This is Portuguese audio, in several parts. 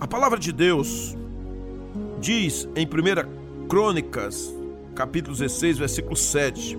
A palavra de Deus diz em 1 Crônicas, capítulo 16, versículo 7.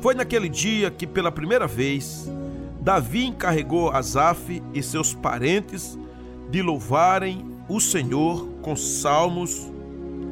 Foi naquele dia que pela primeira vez Davi encarregou Asaf e seus parentes de louvarem o Senhor com salmos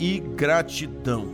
e gratidão.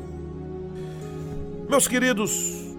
Meus queridos,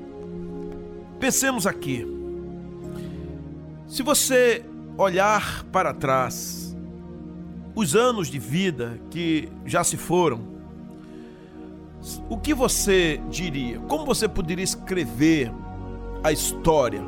pensemos aqui. Se você olhar para trás, os anos de vida que já se foram, o que você diria? Como você poderia escrever a história?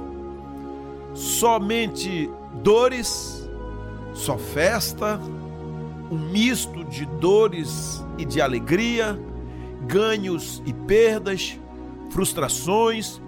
Somente dores, só festa, um misto de dores e de alegria, ganhos e perdas, frustrações,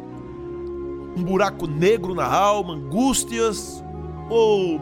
um buraco negro na alma, angústias? Ou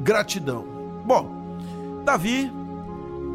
gratidão. Bom, Davi,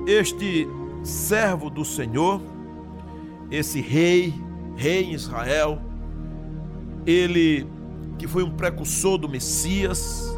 este servo do Senhor, esse rei, rei em Israel, ele que foi um precursor do Messias.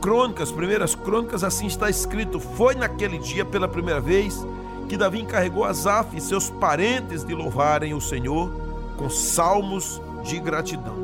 Crônicas, primeiras crônicas, assim está escrito: Foi naquele dia pela primeira vez que Davi encarregou Asaf e seus parentes de louvarem o Senhor com salmos de gratidão.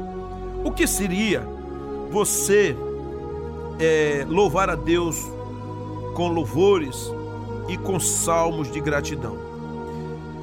O que seria você é, louvar a Deus com louvores e com salmos de gratidão?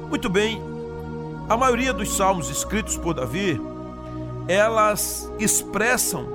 Muito bem, a maioria dos salmos escritos por Davi, elas expressam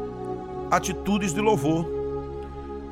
atitudes de louvor,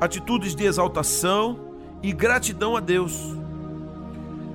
atitudes de exaltação e gratidão a Deus.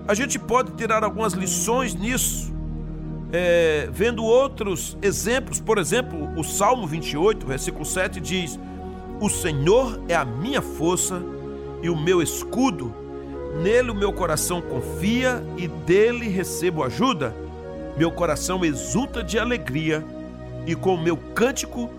A gente pode tirar algumas lições nisso é, vendo outros exemplos, por exemplo, o Salmo 28, versículo 7 diz: O Senhor é a minha força e o meu escudo, nele o meu coração confia e dele recebo ajuda. Meu coração exulta de alegria e com o meu cântico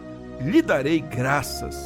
lhe darei graças.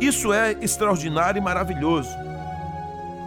Isso é extraordinário e maravilhoso.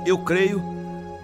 Eu creio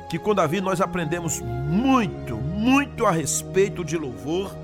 que com Davi nós aprendemos muito, muito a respeito de louvor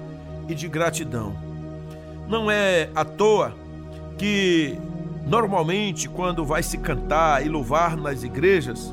e de gratidão. Não é à toa que normalmente quando vai se cantar e louvar nas igrejas,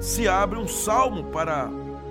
se abre um salmo para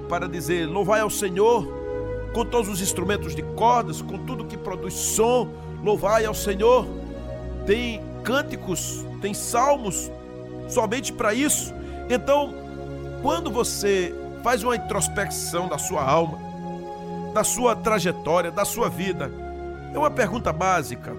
para dizer louvai ao Senhor com todos os instrumentos de cordas, com tudo que produz som, louvai ao Senhor. Tem cânticos, tem salmos somente para isso. Então, quando você Faz uma introspecção da sua alma, da sua trajetória, da sua vida. É uma pergunta básica.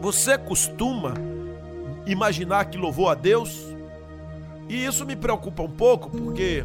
Você costuma imaginar que louvou a Deus? E isso me preocupa um pouco, porque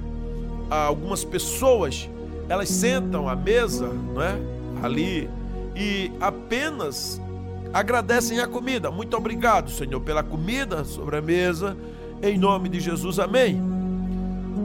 algumas pessoas elas sentam à mesa, não é? Ali e apenas agradecem a comida. Muito obrigado, Senhor, pela comida sobre a mesa. Em nome de Jesus, amém.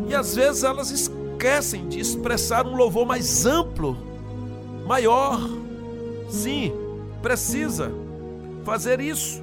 E às vezes elas esquecem de expressar um louvor mais amplo, maior. Sim, precisa fazer isso.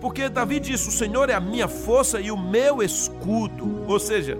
Porque Davi disse: O Senhor é a minha força e o meu escudo. Ou seja,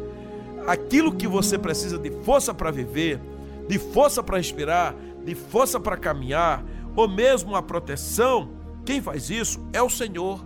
aquilo que você precisa de força para viver, de força para respirar, de força para caminhar, ou mesmo a proteção, quem faz isso é o Senhor.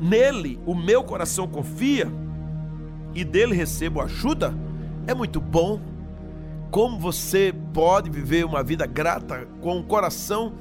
Nele o meu coração confia e dele recebo ajuda, é muito bom. Como você pode viver uma vida grata com um coração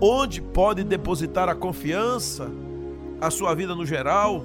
onde pode depositar a confiança, a sua vida no geral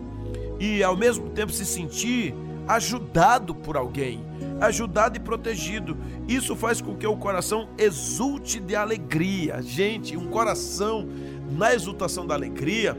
e ao mesmo tempo se sentir ajudado por alguém, ajudado e protegido. Isso faz com que o coração exulte de alegria. Gente, um coração na exultação da alegria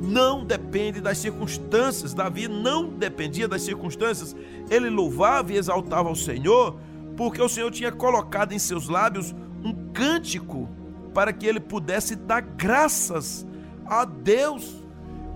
não depende das circunstâncias. Davi não dependia das circunstâncias. Ele louvava e exaltava ao Senhor, porque o Senhor tinha colocado em seus lábios um cântico para que ele pudesse dar graças a Deus.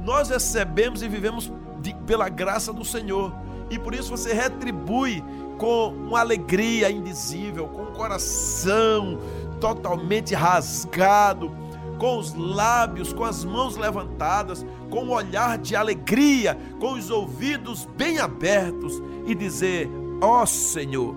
Nós recebemos e vivemos de, pela graça do Senhor. E por isso você retribui com uma alegria indizível, com o coração totalmente rasgado com os lábios, com as mãos levantadas, com um olhar de alegria, com os ouvidos bem abertos e dizer: Ó oh, Senhor,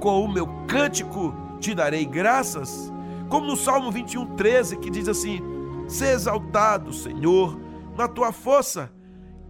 com o meu cântico te darei graças. Como no Salmo 21, 13, que diz assim: Se exaltado, Senhor, na tua força,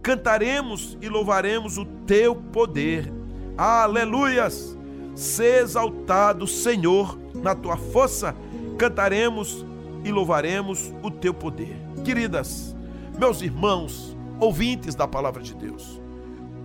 cantaremos e louvaremos o teu poder. Aleluias! Se exaltado, Senhor, na tua força, cantaremos e louvaremos o teu poder. Queridas, meus irmãos, ouvintes da palavra de Deus,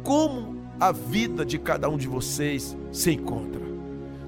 como a vida de cada um de vocês se encontra?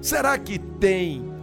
Será que tem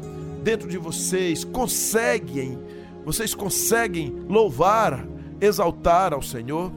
dentro de vocês, conseguem, vocês conseguem louvar, exaltar ao Senhor?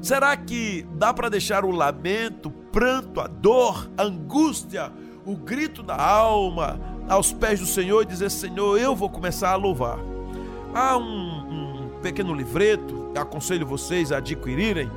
Será que dá para deixar o lamento, o pranto, a dor, a angústia, o grito da alma aos pés do Senhor e dizer: Senhor, eu vou começar a louvar? Há um, um pequeno livreto, aconselho vocês a adquirirem,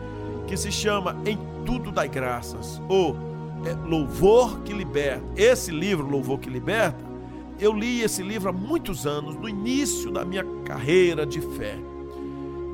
que se chama Em Tudo Dai Graças, ou é, Louvor que Liberta. Esse livro, Louvor que Liberta, eu li esse livro há muitos anos, no início da minha carreira de fé.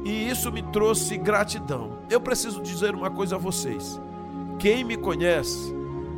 E isso me trouxe gratidão. Eu preciso dizer uma coisa a vocês. Quem me conhece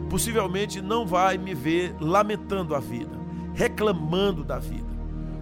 possivelmente não vai me ver lamentando a vida, reclamando da vida.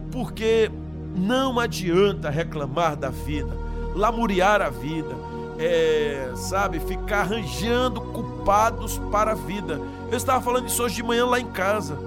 Porque não adianta reclamar da vida, lamuriar a vida, é, sabe, ficar arranjando culpados para a vida. Eu estava falando isso hoje de manhã lá em casa.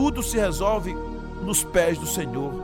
Tudo se resolve nos pés do Senhor,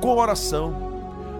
com oração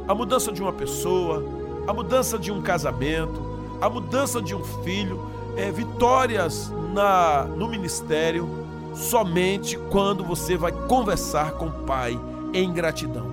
a mudança de uma pessoa, a mudança de um casamento, a mudança de um filho, é, vitórias na, no ministério, somente quando você vai conversar com o Pai em gratidão.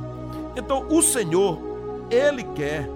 Então, o Senhor, Ele quer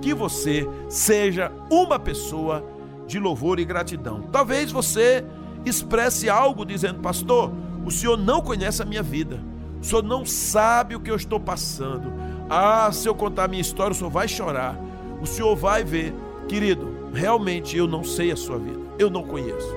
que você seja uma pessoa de louvor e gratidão. Talvez você expresse algo dizendo, pastor, o senhor não conhece a minha vida, o senhor não sabe o que eu estou passando, ah, se eu contar a minha história, o senhor vai chorar. O senhor vai ver, querido, realmente eu não sei a sua vida. Eu não conheço.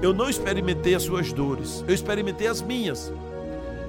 Eu não experimentei as suas dores. Eu experimentei as minhas.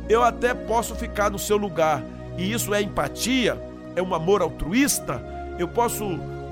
Eu até posso ficar no seu lugar. E isso é empatia, é um amor altruísta. Eu posso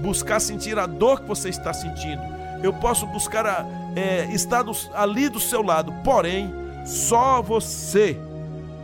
buscar sentir a dor que você está sentindo. Eu posso buscar a, é, estar ali do seu lado. Porém, só você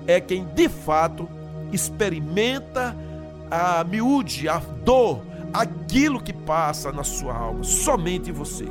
é quem de fato experimenta a miúde, a dor, aquilo que passa na sua alma, somente você.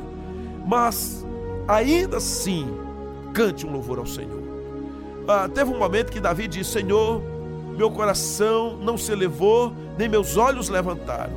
Mas ainda assim, cante um louvor ao Senhor. Ah, teve um momento que Davi disse: Senhor, meu coração não se elevou, nem meus olhos levantaram.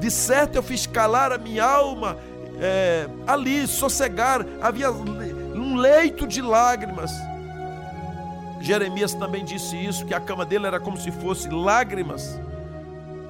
De certo eu fiz calar a minha alma é, ali, sossegar, havia um leito de lágrimas Jeremias também disse isso, que a cama dele era como se fosse lágrimas.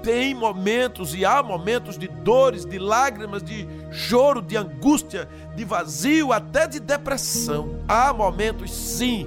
Tem momentos e há momentos de dores, de lágrimas, de choro, de angústia, de vazio, até de depressão. Há momentos sim.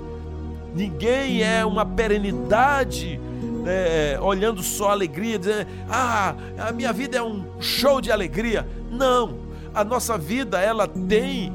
Ninguém é uma perenidade é, olhando só alegria, dizendo, ah, a minha vida é um show de alegria. Não, a nossa vida ela tem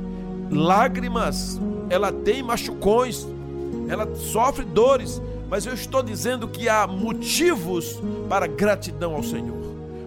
lágrimas, ela tem machucões, ela sofre dores, mas eu estou dizendo que há motivos para gratidão ao Senhor.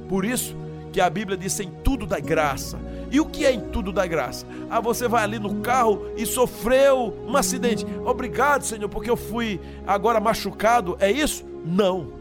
Por isso que a Bíblia diz em tudo da graça. E o que é em tudo da graça? Ah, você vai ali no carro e sofreu um acidente. Obrigado, Senhor, porque eu fui agora machucado. É isso? Não.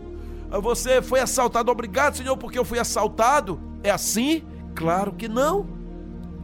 Ah, você foi assaltado. Obrigado, Senhor, porque eu fui assaltado. É assim? Claro que não.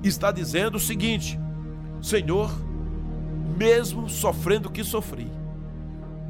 Está dizendo o seguinte: Senhor, mesmo sofrendo o que sofri,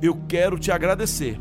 eu quero te agradecer,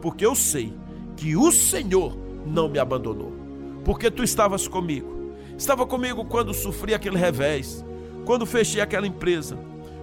porque eu sei que o Senhor não me abandonou, porque tu estavas comigo. Estava comigo quando sofri aquele revés, quando fechei aquela empresa,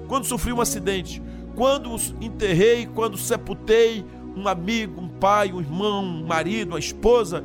quando sofri um acidente, quando enterrei, quando sepultei um amigo, um pai, um irmão, um marido, uma esposa.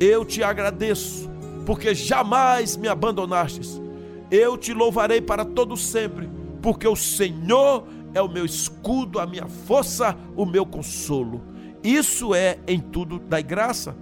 Eu te agradeço, porque jamais me abandonastes eu te louvarei para todo sempre, porque o Senhor é o meu escudo, a minha força, o meu consolo. Isso é em tudo da graça.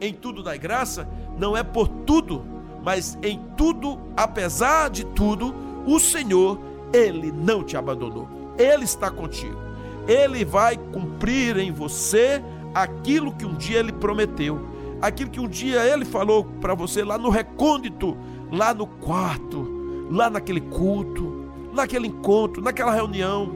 Em tudo da graça não é por tudo, mas em tudo, apesar de tudo, o Senhor, ele não te abandonou. Ele está contigo. Ele vai cumprir em você aquilo que um dia ele prometeu, aquilo que um dia ele falou para você lá no recôndito lá no quarto, lá naquele culto, naquele encontro, naquela reunião,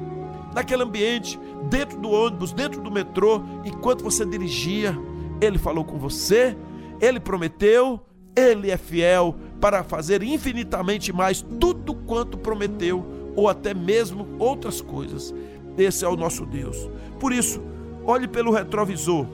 naquele ambiente, dentro do ônibus, dentro do metrô, enquanto você dirigia, ele falou com você, Ele prometeu, ele é fiel para fazer infinitamente mais tudo quanto prometeu, ou até mesmo outras coisas. Esse é o nosso Deus. Por isso, olhe pelo retrovisor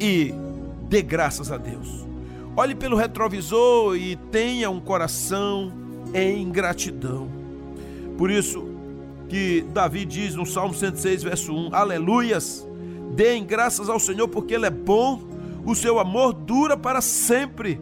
e dê graças a Deus. Olhe pelo retrovisor e tenha um coração em gratidão. Por isso que Davi diz no Salmo 106, verso 1: Aleluias! Deem graças ao Senhor porque Ele é bom, o seu amor dura para sempre.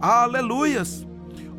Aleluias!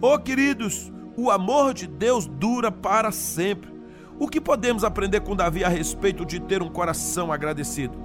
Oh, queridos, o amor de Deus dura para sempre. O que podemos aprender com Davi a respeito de ter um coração agradecido?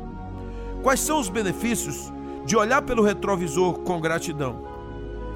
Quais são os benefícios de olhar pelo retrovisor com gratidão?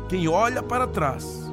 Quem olha para trás,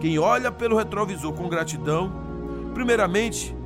quem olha pelo retrovisor com gratidão, primeiramente,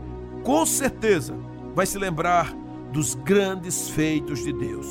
com certeza, vai se lembrar dos grandes feitos de Deus.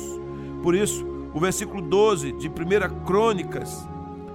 Por isso, o versículo 12 de 1 Crônicas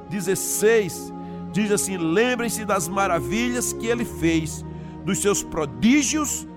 16 diz assim: Lembrem-se das maravilhas que ele fez dos seus prodígios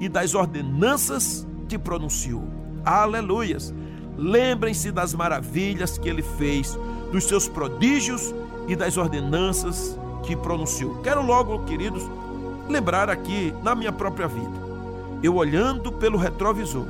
e das ordenanças que pronunciou. Aleluias! Lembrem-se das maravilhas que ele fez, dos seus prodígios e das ordenanças que pronunciou. Quero logo, queridos, lembrar aqui na minha própria vida. Eu olhando pelo retrovisor,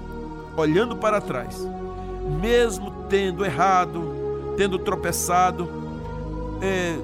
olhando para trás, mesmo tendo errado, tendo tropeçado, é,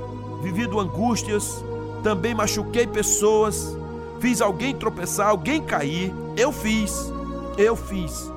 vivido angústias, também machuquei pessoas, fiz alguém tropeçar, alguém cair. Eu fiz, eu fiz.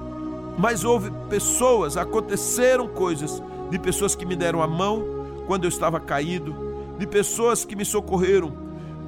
Mas houve pessoas, aconteceram coisas de pessoas que me deram a mão quando eu estava caído, de pessoas que me socorreram.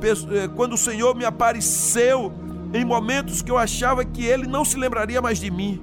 Eh, quando o Senhor me apareceu em momentos que eu achava que Ele não se lembraria mais de mim,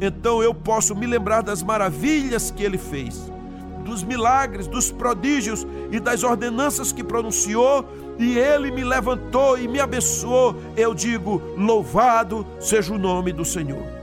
então eu posso me lembrar das maravilhas que Ele fez dos milagres, dos prodígios e das ordenanças que pronunciou, e ele me levantou e me abençoou. Eu digo: louvado seja o nome do Senhor.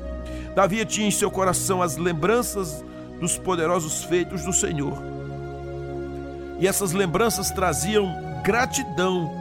Davi tinha em seu coração as lembranças dos poderosos feitos do Senhor. E essas lembranças traziam gratidão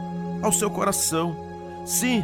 ao seu coração. Sim,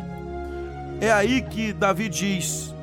é aí que Davi diz: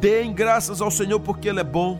Deem graças ao Senhor porque Ele é bom,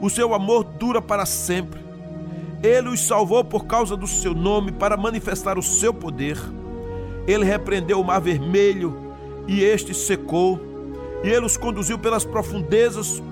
o seu amor dura para sempre. Ele os salvou por causa do seu nome para manifestar o seu poder. Ele repreendeu o mar vermelho e este secou, e ele os conduziu pelas profundezas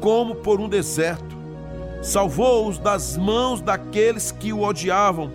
como por um deserto. Salvou-os das mãos daqueles que o odiavam,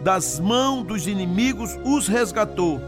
das mãos dos inimigos os resgatou.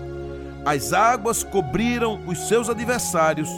As águas cobriram os seus adversários,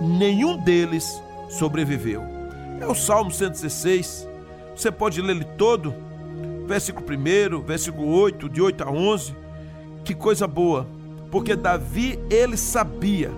nenhum deles sobreviveu. É o Salmo 116 você pode ler ele todo, versículo 1, versículo 8, de 8 a 11. Que coisa boa, porque Davi, ele sabia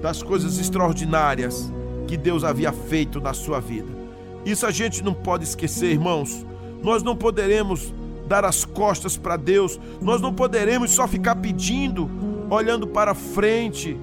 das coisas extraordinárias que Deus havia feito na sua vida. Isso a gente não pode esquecer, irmãos. Nós não poderemos dar as costas para Deus, nós não poderemos só ficar pedindo, olhando para frente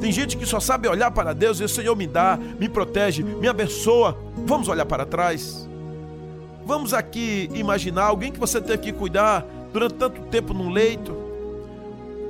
tem gente que só sabe olhar para Deus e o Senhor me dá, me protege, me abençoa. Vamos olhar para trás. Vamos aqui imaginar alguém que você teve que cuidar durante tanto tempo num leito.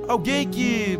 Alguém que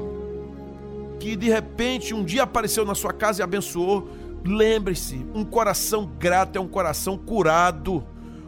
que de repente um dia apareceu na sua casa e abençoou. Lembre-se, um coração grato é um coração curado.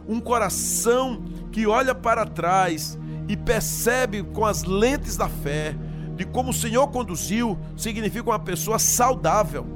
Um coração que olha para trás e percebe com as lentes da fé de como o Senhor conduziu, significa uma pessoa saudável.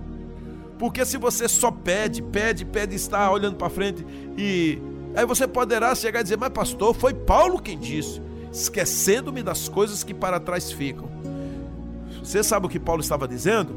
Porque se você só pede, pede, pede, está olhando para frente e aí você poderá chegar e dizer: "Mas pastor, foi Paulo quem disse, esquecendo-me das coisas que para trás ficam". Você sabe o que Paulo estava dizendo?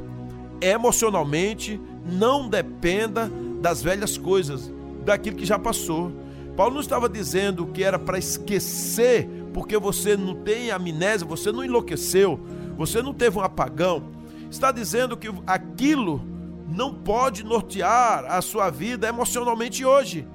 Emocionalmente, não dependa das velhas coisas, daquilo que já passou. Paulo não estava dizendo que era para esquecer, porque você não tem amnésia, você não enlouqueceu, você não teve um apagão, está dizendo que aquilo não pode nortear a sua vida emocionalmente hoje.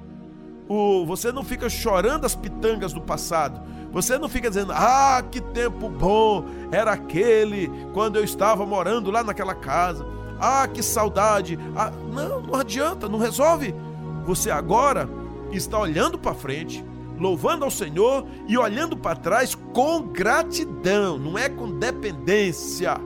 Você não fica chorando as pitangas do passado. Você não fica dizendo, ah, que tempo bom era aquele quando eu estava morando lá naquela casa. Ah, que saudade. Ah, não, não adianta, não resolve. Você agora está olhando para frente, louvando ao Senhor e olhando para trás com gratidão, não é com dependência,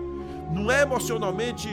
não é emocionalmente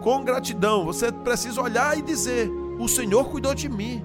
com gratidão. Você precisa olhar e dizer: o Senhor cuidou de mim.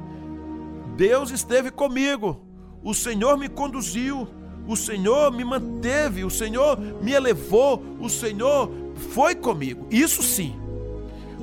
Deus esteve comigo. O Senhor me conduziu. O Senhor me manteve. O Senhor me elevou. O Senhor foi comigo. Isso sim.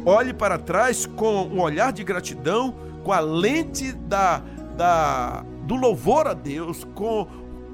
Olhe para trás com um olhar de gratidão, com a lente da, da, do louvor a Deus, com,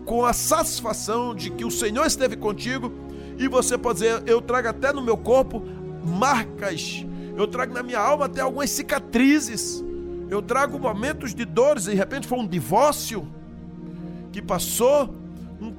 com a satisfação de que o Senhor esteve contigo. E você pode dizer: Eu trago até no meu corpo marcas, eu trago na minha alma até algumas cicatrizes, eu trago momentos de dores. De repente foi um divórcio que passou, um,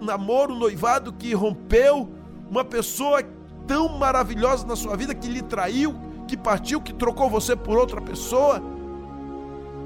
um namoro, um noivado que rompeu, uma pessoa tão maravilhosa na sua vida que lhe traiu, que partiu, que trocou você por outra pessoa.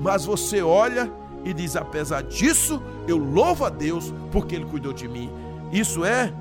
Mas você olha e diz: apesar disso, eu louvo a Deus porque Ele cuidou de mim. Isso é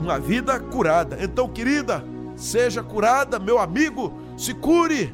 uma vida curada. Então, querida, seja curada, meu amigo, se cure.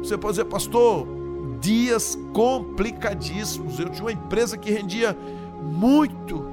Você pode dizer, pastor, dias complicadíssimos. Eu tinha uma empresa que rendia muito.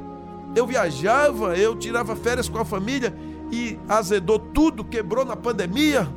Eu viajava, eu tirava férias com a família e azedou tudo, quebrou na pandemia.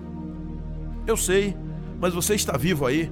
Eu sei, mas você está vivo aí.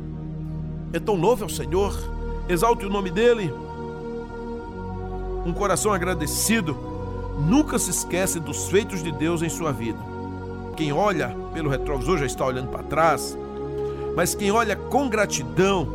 Então louve ao Senhor, exalte o nome dele. Um coração agradecido nunca se esquece dos feitos de Deus em sua vida. Quem olha pelo retrovisor já está olhando para trás, mas quem olha com gratidão,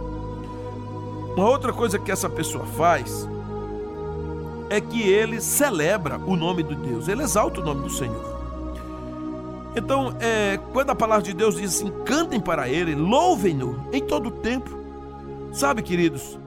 uma outra coisa que essa pessoa faz é que ele celebra o nome de Deus, ele exalta o nome do Senhor. Então, é, quando a palavra de Deus diz assim, cantem para Ele, louvem-no em todo o tempo. Sabe, queridos,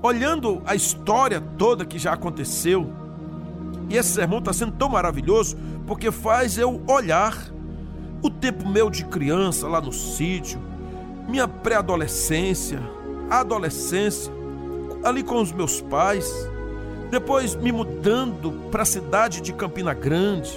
olhando a história toda que já aconteceu, e esse sermão está sendo tão maravilhoso, porque faz eu olhar o tempo meu de criança lá no sítio, minha pré-adolescência, adolescência, ali com os meus pais, depois me mudando para a cidade de Campina Grande,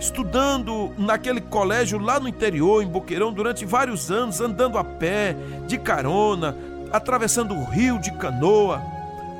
estudando naquele colégio lá no interior, em Boqueirão, durante vários anos, andando a pé, de carona, atravessando o rio de canoa,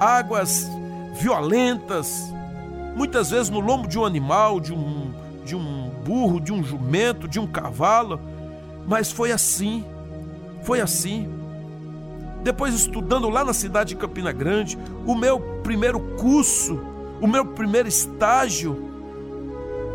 águas violentas, muitas vezes no lombo de um animal, de um, de um burro, de um jumento, de um cavalo, mas foi assim, foi assim depois estudando lá na cidade de Campina Grande, o meu primeiro curso, o meu primeiro estágio,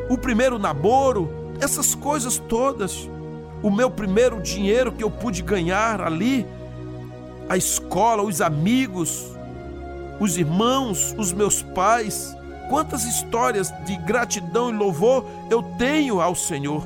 o primeiro namoro, essas coisas todas, o meu primeiro dinheiro que eu pude ganhar ali, a escola, os amigos, os irmãos, os meus pais, quantas histórias de gratidão e louvor eu tenho ao Senhor.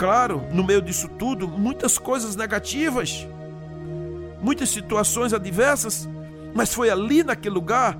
Claro, no meio disso tudo, muitas coisas negativas muitas situações adversas, mas foi ali naquele lugar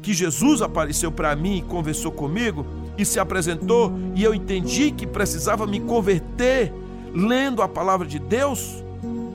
que Jesus apareceu para mim e conversou comigo e se apresentou e eu entendi que precisava me converter lendo a palavra de Deus.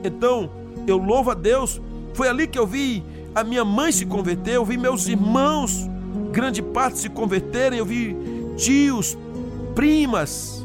Então, eu louvo a Deus. Foi ali que eu vi a minha mãe se converter, eu vi meus irmãos, grande parte se converterem, eu vi tios, primas,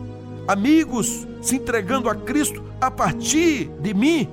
amigos se entregando a Cristo a partir de mim.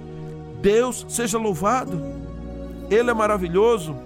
Deus seja louvado. Ele é maravilhoso.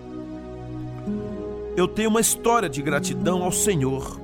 Eu tenho uma história de gratidão ao Senhor,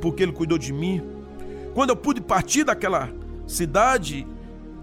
porque Ele cuidou de mim. Quando eu pude partir daquela cidade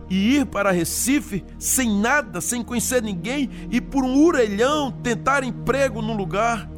e ir para Recife sem nada, sem conhecer ninguém e por um urelhão tentar emprego num lugar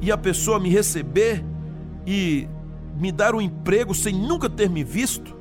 e a pessoa me receber e me dar um emprego sem nunca ter me visto,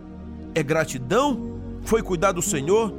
é gratidão? Foi cuidar do Senhor?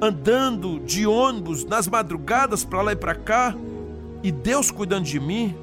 andando de ônibus nas madrugadas para lá e para cá, e Deus cuidando de mim,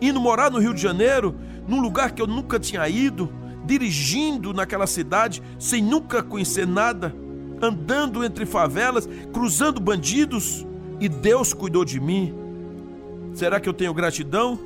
indo morar no Rio de Janeiro, num lugar que eu nunca tinha ido, dirigindo naquela cidade sem nunca conhecer nada, andando entre favelas, cruzando bandidos, e Deus cuidou de mim. Será que eu tenho gratidão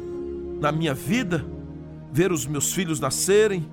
na minha vida? Ver os meus filhos nascerem,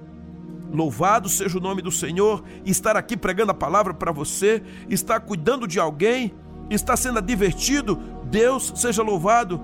Louvado seja o nome do Senhor, estar aqui pregando a palavra para você, estar cuidando de alguém, estar sendo divertido. Deus seja louvado.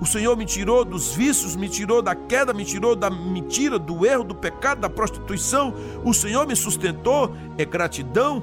O Senhor me tirou dos vícios, me tirou da queda, me tirou da mentira, do erro, do pecado, da prostituição. O Senhor me sustentou. É gratidão.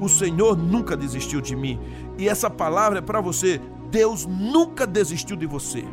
O Senhor nunca desistiu de mim. E essa palavra é para você. Deus nunca desistiu de você.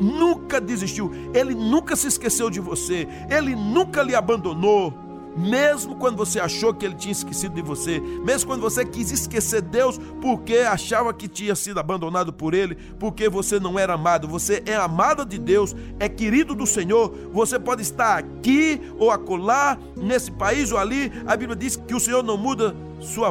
Nunca desistiu. Ele nunca se esqueceu de você. Ele nunca lhe abandonou. Mesmo quando você achou que ele tinha esquecido de você, mesmo quando você quis esquecer Deus porque achava que tinha sido abandonado por ele, porque você não era amado, você é amada de Deus, é querido do Senhor, você pode estar aqui ou acolá, nesse país ou ali, a Bíblia diz que o Senhor não muda sua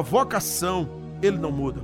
vocação, ele não muda.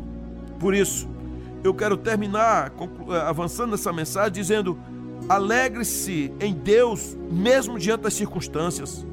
Por isso, eu quero terminar avançando nessa mensagem dizendo: alegre-se em Deus, mesmo diante das circunstâncias.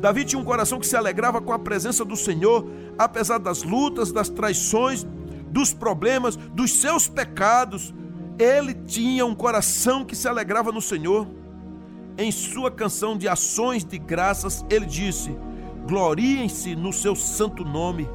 Davi tinha um coração que se alegrava com a presença do Senhor, apesar das lutas, das traições, dos problemas, dos seus pecados. Ele tinha um coração que se alegrava no Senhor. Em sua canção de ações de graças, ele disse: Gloriem-se no seu santo nome.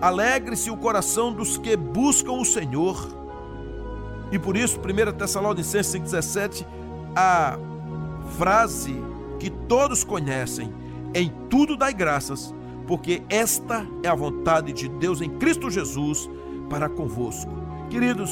Alegre-se o coração dos que buscam o Senhor. E por isso, 1 Tessalonicenses 5,17, a frase que todos conhecem, em tudo dai graças, porque esta é a vontade de Deus em Cristo Jesus para convosco. Queridos,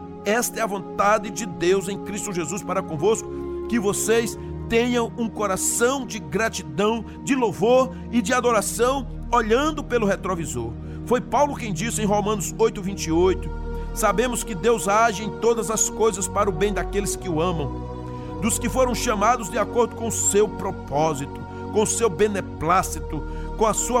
esta é a vontade de Deus em Cristo Jesus para convosco, que vocês tenham um coração de gratidão, de louvor e de adoração, olhando pelo retrovisor. Foi Paulo quem disse em Romanos 8:28: Sabemos que Deus age em todas as coisas para o bem daqueles que o amam, dos que foram chamados de acordo com o seu propósito com seu beneplácito, com a sua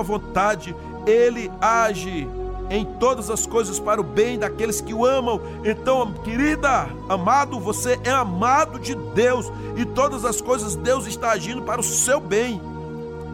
vontade, ele age em todas as coisas para o bem daqueles que o amam. Então, querida, amado, você é amado de Deus e todas as coisas Deus está agindo para o seu bem,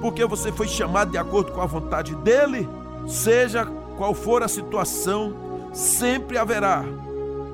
porque você foi chamado de acordo com a vontade dele. Seja qual for a situação, sempre haverá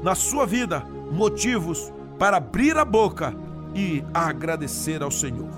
na sua vida motivos para abrir a boca e agradecer ao Senhor.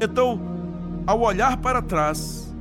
Então, ao olhar para trás,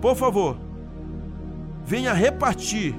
por favor, venha repartir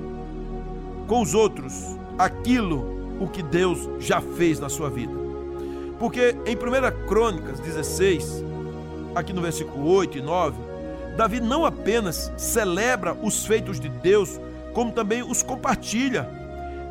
com os outros aquilo o que Deus já fez na sua vida. Porque em 1 Crônicas 16, aqui no versículo 8 e 9, Davi não apenas celebra os feitos de Deus, como também os compartilha.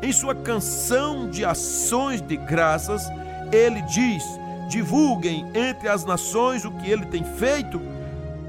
Em sua canção de ações de graças, ele diz: divulguem entre as nações o que ele tem feito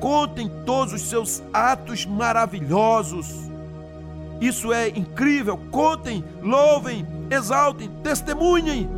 contem todos os seus atos maravilhosos. Isso é incrível. Contem, louvem, exaltem, testemunhem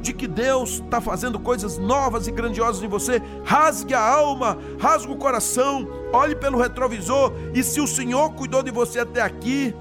de que Deus está fazendo coisas novas e grandiosas em você. Rasgue a alma, rasgue o coração, olhe pelo retrovisor e se o Senhor cuidou de você até aqui,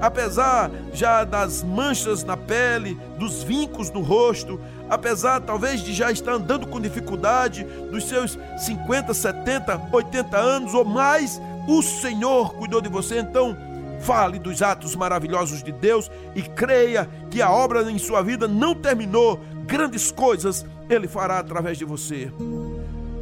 apesar já das manchas na pele, dos vincos no rosto, apesar talvez de já estar andando com dificuldade, dos seus 50, 70, 80 anos ou mais, o Senhor cuidou de você, então fale dos atos maravilhosos de Deus e creia que a obra em sua vida não terminou, grandes coisas ele fará através de você.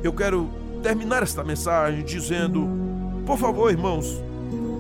Eu quero terminar esta mensagem dizendo: por favor, irmãos,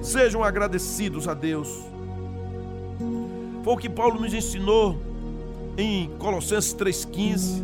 Sejam agradecidos a Deus. Foi o que Paulo nos ensinou em Colossenses 3,15.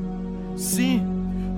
Sim,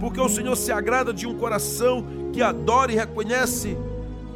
porque o Senhor se agrada de um coração que adora e reconhece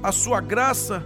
a sua graça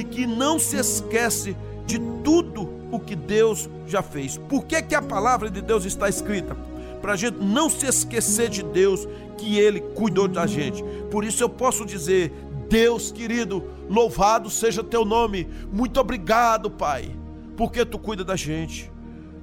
e que não se esquece de tudo o que Deus já fez. Por que, que a palavra de Deus está escrita? Para a gente não se esquecer de Deus, que Ele cuidou da gente. Por isso eu posso dizer: Deus querido, louvado seja teu nome. Muito obrigado, Pai, porque tu cuida da gente.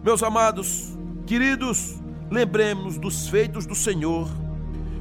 Meus amados, queridos, lembremos dos feitos do Senhor.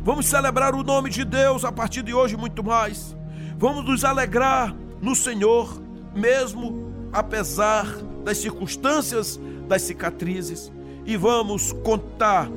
Vamos celebrar o nome de Deus a partir de hoje muito mais. Vamos nos alegrar no Senhor, mesmo apesar das circunstâncias, das cicatrizes, e vamos contar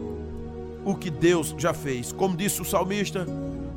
o que Deus já fez. Como disse o salmista,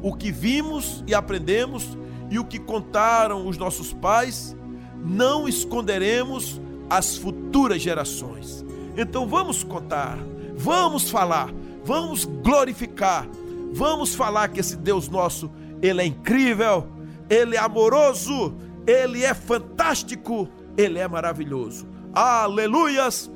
o que vimos e aprendemos e o que contaram os nossos pais, não esconderemos às futuras gerações. Então vamos contar, vamos falar, vamos glorificar, vamos falar que esse Deus nosso, ele é incrível, ele é amoroso, ele é fantástico, ele é maravilhoso. Aleluias!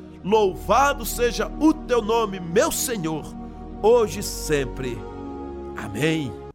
Louvado seja o teu nome, meu Senhor, hoje e sempre. Amém.